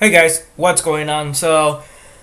Hey guys, what's going on? So,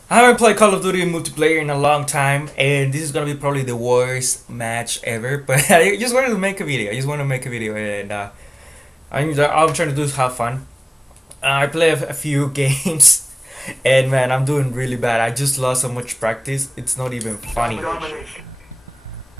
I haven't played Call of Duty multiplayer in a long time, and this is gonna be probably the worst match ever. But I just wanted to make a video. I just want to make a video, and uh, I'm all I'm trying to do is have fun. Uh, I play a, a few games, and man, I'm doing really bad. I just lost so much practice. It's not even funny.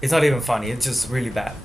It's not even funny. It's just really bad.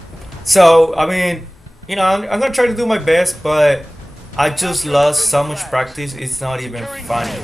So, I mean, you know, I'm, I'm gonna try to do my best, but I just lost so much practice. It's not even funny.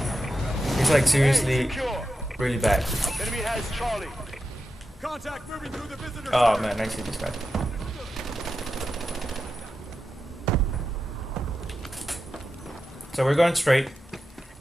It's like seriously really bad. Enemy has Charlie. Contact moving through the visitor Oh man, I see this guy. So we're going straight.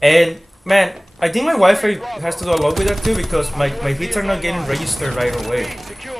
And man, I think my Wi-Fi has to do a lot with that too because my, my hits are not getting registered right away.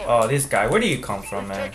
Oh, this guy, where do you come from, man?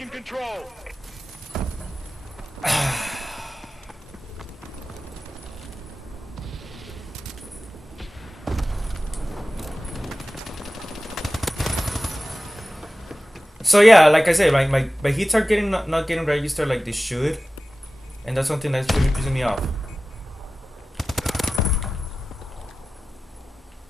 So yeah, like I said, my, my, my hits are getting not, not getting registered like they should. And that's something that's really pissing me off.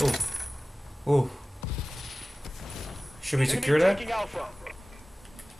Oh. Oh. Should we secure that? taking Alpha.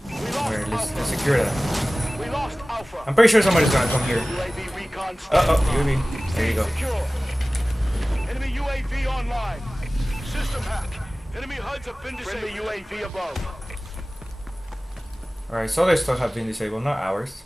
We lost Alright, let's, let's secure that. We lost Alpha. I'm pretty sure somebody's gonna come here. Uh oh, UAV. There you go. Enemy UAV online. System hack. Enemy HUDs have been disabled. Friendly UAV above. Alright, so their stuff have been disabled, not ours.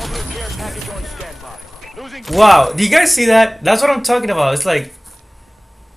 Orbital care package on standby. Losing Wow, do you guys see that? That's what I'm talking about. It's like,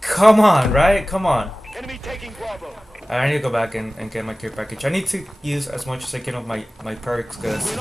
come on, right? Come on. enemy taking Bravo. I need to go back and, and get my care package. I need to use as much as I can of my, my perks cause,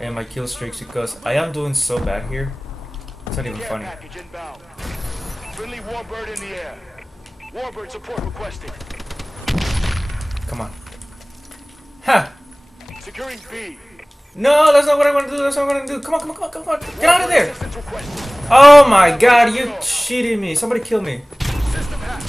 and my kill streaks because I am doing so bad here. It's not even funny. Friendly Warbird in the air. Warbird support requested. Come on. Ha! Securing B. No, that's not what I want to do. That's not what I want to do. Come on, come on, come on, come on. Get out of there. Oh my god, you cheated me. Somebody kill me. System hack.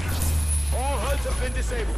All HUDs have been disabled.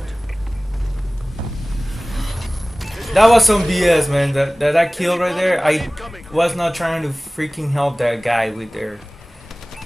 That was some BS, man. That, that that kill right there, I was not trying to freaking help that guy with their.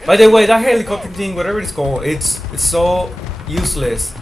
By the way, that helicopter thing, whatever it's called, it's it's so useless.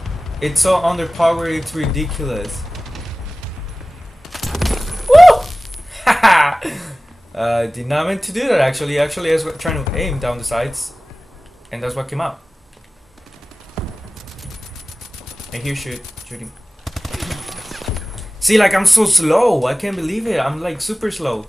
It's so underpowered. It's ridiculous. Woo! Haha. uh, did not mean to do that. Actually, actually, I was trying to aim down the sides, and that's what came out. I hear shoot shooting. See, like I'm so slow. I can't believe it. I'm like super slow.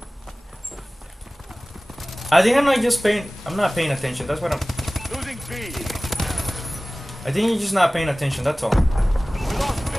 I think I'm not just paying. I'm not paying attention. That's what I'm. Losing B. I think you're just not paying attention. That's all. We lost B.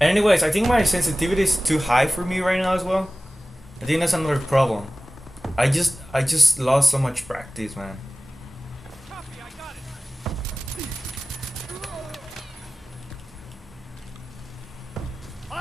Anyways, I think my sensitivity is too high for me right now as well. I think that's another problem. I just I just lost so much practice, man. Hostiles at the pool.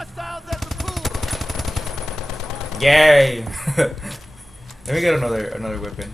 Yay! Let me get another another weapon.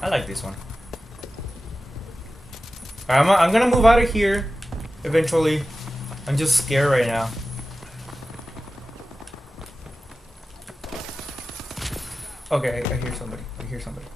I like this one. I'm I'm gonna move out of here eventually. I'm just scared right now. Okay, I, hear somebody. I hear somebody.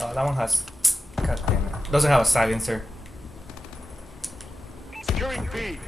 Oh, that one has. God damn it. Doesn't have a silencer. Securing B.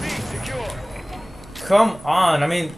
B secure. Come on, I mean,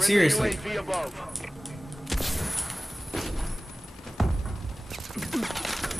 seriously.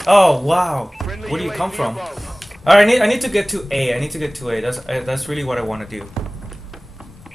Oh wow, where do you come from? All right, I need I need to get to A. I need to get to A. That's uh, that's really what I want to do.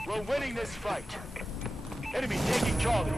We're winning this fight. Enemy taking Charlie.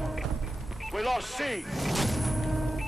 We lost C.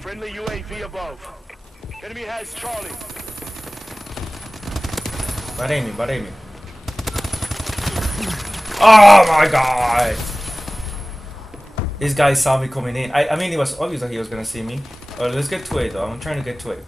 Friendly UAV above. Enemy has Charlie. Bad aiming. Oh my god! This guy saw me coming in. I I mean, it was obvious that he was gonna see me. Let's get to it though. I'm trying to get to it.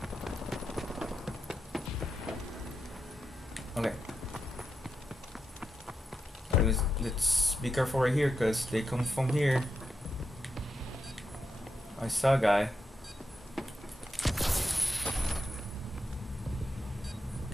Okay. let's, let's be careful right here because they come from here. I saw a guy.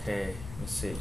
Okay, let's see.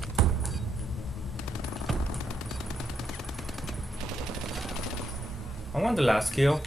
I want the last kill.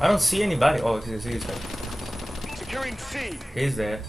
I don't see anybody. Oh, he's, he's there. Securing C. He's there.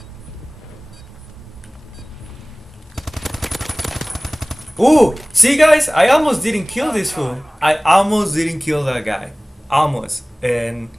Ooh, see guys, I almost didn't kill this fool. I almost didn't kill that guy. Almost. And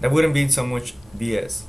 that wouldn't be so much BS.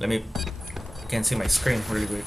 Let me Can't see my screen really quick.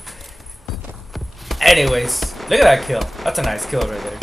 Anyways, look at that kill. That's a nice kill right there.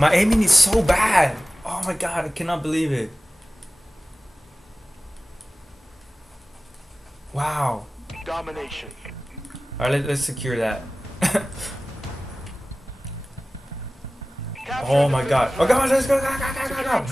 My aiming is so bad. Oh my god, I cannot believe it. Wow. Domination. Alright, let, let's secure that. Oh my god. Oh god, let's go, go, go, go, go.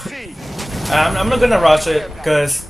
I'm, I'm not gonna rush it, because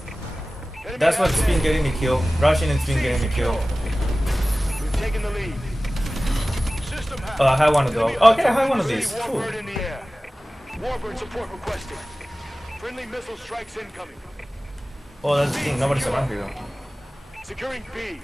that's what's been getting me killed. Rushing has been getting me killed. We've taken the lead. System. Oh, I have one of those. Okay, I have one of these. Cool. Warbird in the air. Warbird support requested. Friendly missile strikes incoming. Oh, that's the thing. Nobody's around here. Securing B.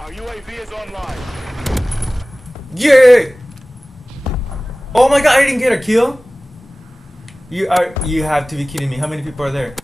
Our UAV is online. Yay! Oh my god, I didn't get a kill. You are you have to be kidding me. How many people are there?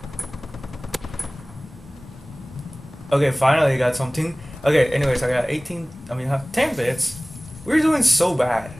Okay, finally I got something. Okay, anyways, I got 18, I mean, I have 10 bits. We're doing so bad.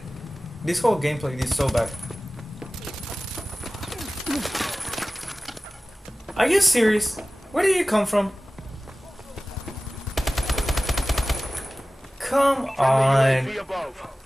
This whole gameplay is so bad. Are you serious? Where did you come from? Come on.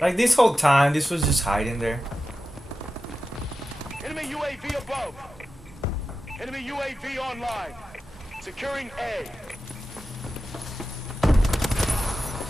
Like this whole time, this was just hiding there. Enemy UAV above. Enemy UAV online. Securing A.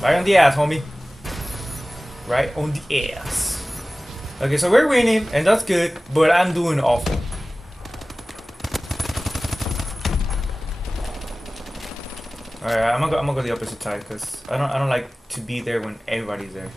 Right on the ass, homie. Right on the ass. Okay, so we're winning, and that's good, but I'm doing awful. Alright, I'm gonna go, I'm gonna go the opposite side because I don't I don't like to be there when everybody's there.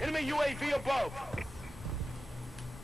Enemy UAV above.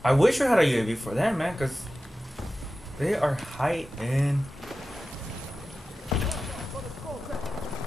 I wish I had a UAV for them, man, because they are hiding.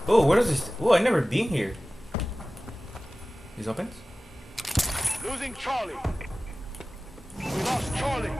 Oh, what is this? Oh, I never been here. These opens? Losing Charlie. We lost Charlie.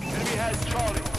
Enemy has Charlie.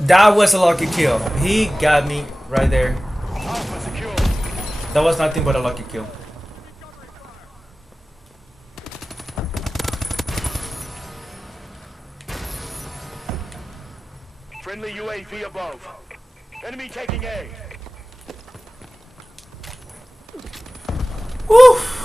That was a lucky kill. He got me right there. That was nothing but a lucky kill. Friendly UAV above. Enemy taking A. Woo!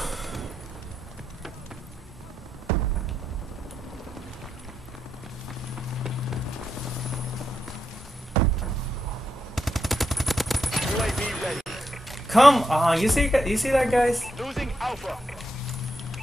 Come on, you see you see that guys? Losing Alpha.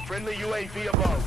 Friendly UAV above.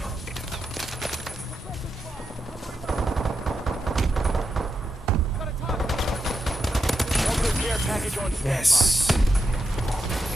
Health care package on standby. Yes.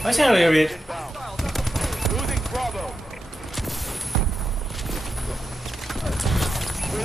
I see a little bit. Inbound. Losing Bravo.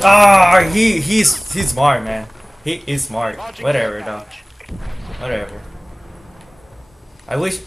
Ah, he he's he's smart, man. He is smart. Whatever, though. Whatever. I wish.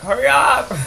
Hurry up!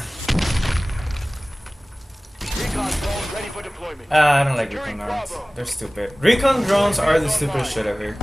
Recon drone ready for deployment. Ah, I don't like recon drones. They're stupid. Recon drones are the stupidest shit ever.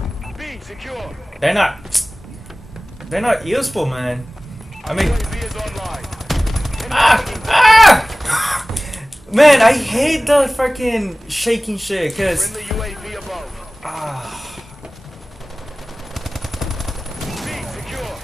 They're not. They're not useful, man. I mean, UAV is online. Enemy ah, ah! Man, I hate the fucking shaking shit, cause Friendly UAV above. ah. B secure.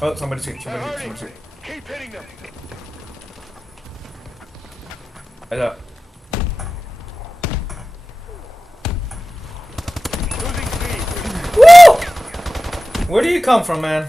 Oh, somebody's here. They're Somebody's here. Somebody's here. Keep hitting them. Head up. Woo! Where do you come from, man?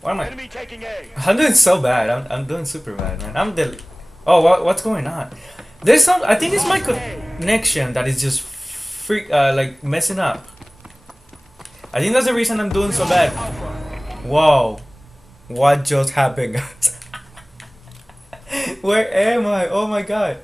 Why am I? Enemy taking A. I'm doing so bad. I'm, I'm doing super bad, man. I'm the. Oh, what, what's going on? There's some. I think it's my connection that is just freak, uh, like messing up. I think that's the reason I'm doing so bad. Whoa. What just happened, guys? Where am I? Oh my god.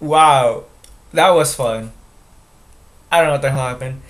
Wow. That was fun. I don't know what the hell happened.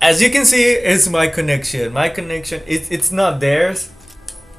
As you can see, it's my connection. My connection it's it's not theirs.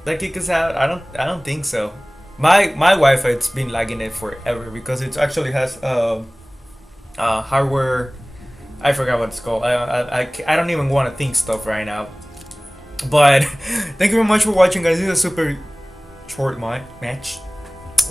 Like it could have I don't I don't think so. My my Wi-Fi it's been lagging it forever because it actually has uh, uh hardware I forgot what it's called. I, I, I, I don't even want to think stuff right now. But thank you very much for watching, guys. This is a super short my match.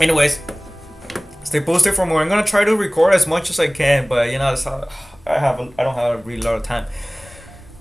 Anyways, stay posted for more. I'm gonna try to record as much as I can, but you know, how, uh, I have a, I don't have a really lot of time.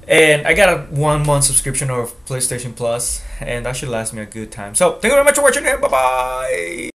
And I got a one month subscription of PlayStation Plus, and that should last me a good time. So thank you very much for watching. Bye bye.